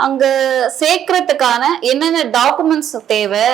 அங்க சேர்க்கறதுக்கான என்னென்ன டாக்குமெண்ட்ஸ் தேவை?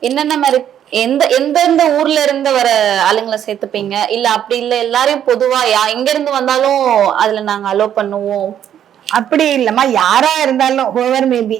என்னென்ன மாதிரி எந்த எந்தெந்த ஊர்ல இருந்து வர ஆளுங்களை சேர்த்துப்பீங்க? இல்ல அப்படி இல்ல எல்லாரையும் பொதுவா யா எங்க இருந்து வந்தாலும் அதுல நாங்க அலோ பண்ணுவோம். அப்படி இல்லம்மா யாரா இருந்தாலும் ஹோவர் மேபி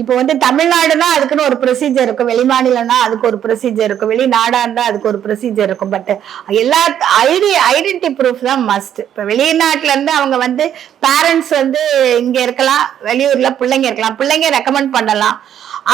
இப்போ வந்து தமிழ்நாடுனா அதுக்குன்னு ஒரு ப்ரொசீஜர் இருக்கும் வெளிமாநிலம்னா அதுக்கு ஒரு ப்ரொசீஜர் இருக்கும் வெளிநாடா இருந்தா அதுக்கு ஒரு ப்ரொசீஜர் இருக்கும். பட் எல்லா ஐடி ஐடென்டி ப்ரூஃப் தான் மஸ்ட் இப்போ வெளிநாட்டுல இருந்து அவங்க வந்து பேரண்ட்ஸ் வந்து இங்க இருக்கலாம் வெளியூர்ல பிள்ளைங்க இருக்கலாம். பிள்ளைங்க ரெக்கமெண்ட் பண்ணலாம்.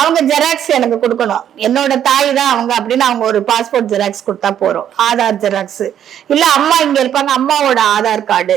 அவங்க ஜெராக்ஸ் எனக்கு கொடுக்கணும். என்னோட தாய் தான் அவங்க அப்படின்னு அவங்க ஒரு பாஸ்போர்ட் ஜெராக்ஸ் கொடுத்தா போறோம். ஆதார் ஜெராக்ஸ் இல்ல அம்மா இங்க இருப்பாங்க. அம்மாவோட ஆதார் கார்டு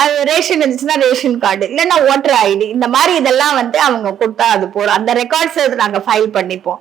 அது ரேஷன் இருந்துச்சுன்னா ரேஷன் கார்டு இல்லைன்னா ஓட்டர் ஐடி இந்த மாதிரி இதெல்லாம் வந்து அவங்க கொடுத்தா அது போகிறோம் அந்த ரெக்கார்ட்ஸ் நாங்கள் ஃபைல் பண்ணிப்போம்.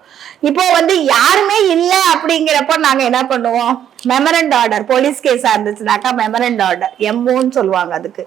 இப்போ வந்து யாருமே இல்லை அப்படிங்கிறப்போ நாங்கள் என்ன பண்ணுவோம்? மெமரண்ட் ஆர்டர் போலீஸ் கேஸாக இருந்துச்சுனாக்கா மெமரண்ட் ஆர்டர் எம்ஓன்னு சொல்லுவாங்க அதுக்கு.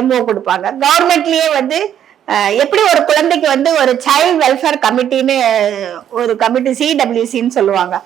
எம்ஓ கொடுப்பாங்க. கவர்மெண்ட்லேயே வந்து எப்படி ஒரு குழந்தைக்கு வந்து ஒரு சைல்ட் வெல்ஃபேர் கமிட்டின்னு ஒரு கமிட்டி சிடபிள்யூசின்னு சொல்லுவாங்க.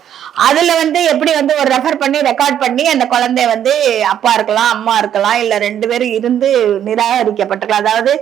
அதுல வந்து எப்படி வந்து ஒரு ரெஃபர் பண்ணி ரெக்கார்ட் பண்ணி அந்த குழந்தை வந்து அப்பா இருக்கலாம் அம்மா இருக்கலாம் இல்ல ரெண்டு பேரும் இருந்து நிராகரிக்கப்பட்டிருக்கலாம். அதாவது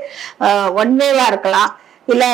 ஒன்வேவா இருக்கலாம். இல்ல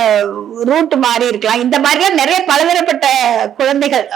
ரூட் மாறி இருக்கலாம். இந்த மாதிரிலாம் நிறைய பலதரப்பட்ட குழந்தைகள்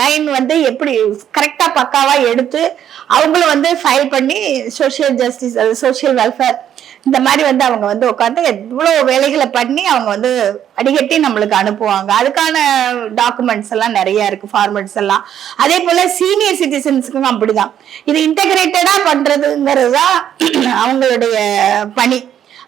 லைன் வந்து எப்படி கரெக்டா பக்காவா எடுத்து அவங்களும் வந்து ஃபைல் பண்ணி சோஷியல் ஜஸ்டிஸ் அது சோஷியல் வெல்ஃபேர் இந்த மாதிரி வந்து அவங்க வந்து உட்காந்து எவ்வளவு வேலைகளை பண்ணி அவங்க வந்து அடிக்கட்டி நம்மளுக்கு அனுப்புவாங்க. அதுக்கான டாக்குமெண்ட்ஸ் எல்லாம் நிறைய இருக்கு ஃபார்மெட்ஸ் எல்லாம். அதே போல சீனியர் சிட்டிசன்ஸுக்கும் அப்படிதான். இது இன்டகிரேட்டடா பண்றதுங்கிறது தான் அவங்களுடைய பணி.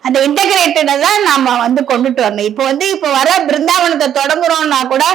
அந்த இன்டகிரேட்டடை தான் நாம வந்து கொண்டுட்டு வரணும். இப்போ வந்து இப்போ வர பிருந்தாவனத்தை தொடங்குறோம்னா கூட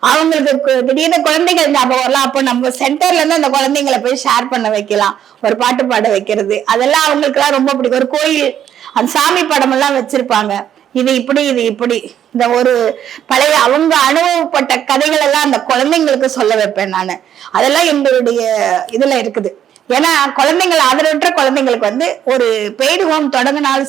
அவங்களுக்கு கு- திடீர்னு குழந்தைகள் ஞாபகம் வரலாம். அப்போ நம்ம சென்டர்ல இருந்து அந்த குழந்தைங்களை போய் ஷேர் பண்ண வைக்கலாம். ஒரு பாட்டு பாட வைக்கிறது. அதெல்லாம் அவங்களுக்குலாம் ரொம்ப பிடிக்கும். ஒரு கோயில் அந்த சாமி படம் எல்லாம் வச்சிருப்பாங்க. இது இப்படி இது இப்படி. இந்த ஒரு பழைய அவங்க அனுபவப்பட்ட கதைகள் எல்லாம் அந்த குழந்தைங்களுக்கு சொல்ல வைப்பேன் நான். அதெல்லாம் எங்களுடைய இதுல இருக்குது. ஏன்னா குழந்தைங்கள் ஆதரவற்ற குழந்தைங்களுக்கு வந்து ஒரு பெய்டு ஹோம் தொடங்கினாலும்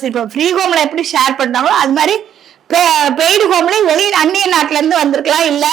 சரி இப்போ ஃப்ரீ ஹோம்ல எப்படி ஷேர் பண்ணாங்களோ அது மாதிரி பெய்டு ஹோம்லேயும் வெளியே அந்நிய நாட்டிலேருந்து வந்திருக்கலாம் இல்லை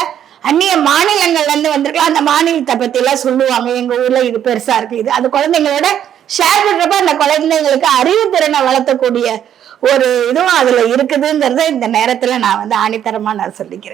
அந்நிய மாநிலங்கள்லேருந்து வந்திருக்கலாம். அந்த மாநிலத்தை பற்றிலாம் சொல்லுவாங்க. எங்கள் ஊரில் இது பெருசாக இருக்கு. இது அது குழந்தைங்களோட ஷேர் பண்ணுறப்ப அந்த குழந்தைங்களுக்கு அறிவு திறனை வளர்த்தக்கூடிய ஒரு இதுவும் அதில் இருக்குதுங்கிறத இந்த நேரத்தில் நான் வந்து ஆணித்தரமாக நான் சொல்லிக்கிறேன்.